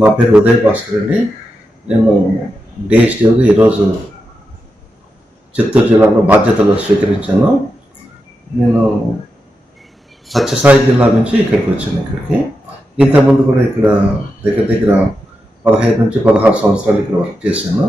నా పేరు ఉదయ్ భాస్కర్ అండి. నేను డిఎస్టీగా ఈరోజు చిత్తూరు జిల్లాలో బాధ్యతలు స్వీకరించాను. నేను సత్యసాయి జిల్లా నుంచి ఇక్కడికి వచ్చాను ఇక్కడికి. ఇంతకుముందు కూడా ఇక్కడ దగ్గర దగ్గర పదహైదు నుంచి పదహారు సంవత్సరాలు ఇక్కడ వర్క్ చేశాను.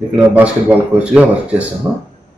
ఇక్కడ బాస్కెట్బాల్ కోచ్గా వర్క్ చేశాను.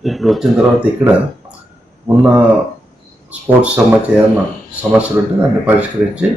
ఇప్పుడు వచ్చిన తర్వాత ఇక్కడ ఉన్న స్పోర్ట్స్ సంబంధించి ఏమన్నా సమస్యలు ఉంటే దాన్ని పరిష్కరించి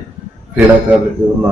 క్రీడాకారులకు ఉన్న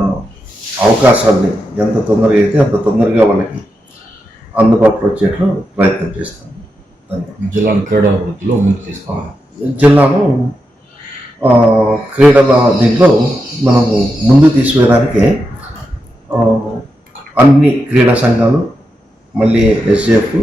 అవకాశాలని ఎంత తొందరగా అయితే అంత తొందరగా వాళ్ళకి అందుబాటులో వచ్చేట్లు ప్రయత్నం ధన్యవాదాలు. జిల్లాను క్రీడా అభివృద్ధిలో ముందుకు తీసుకోవాలి. జిల్లాను క్రీడల దీంట్లో మనము ముందు తీసుకువెళ్ళడానికి ఆ, అన్ని క్రీడా సంఘాలు మళ్ళీ ఎస్జిఎఫ్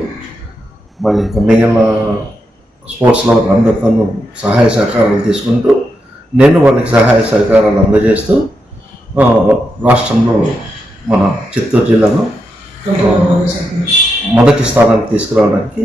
మళ్ళీ ఇంకా మిగిలిన స్పోర్ట్స్లో అందరితోనూ సహాయ సహకారాలు తీసుకుంటూ నేను వాళ్ళకి సహాయ సహకారాలు అందజేస్తూ రాష్ట్రంలో మన చిత్తూరు జిల్లాలో మొదటి స్థానానికి తీసుకురావడానికి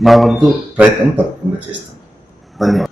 నా వంతు ప్రయత్నం తప్పకుండా చేస్తాను. ధన్యవాదాలు.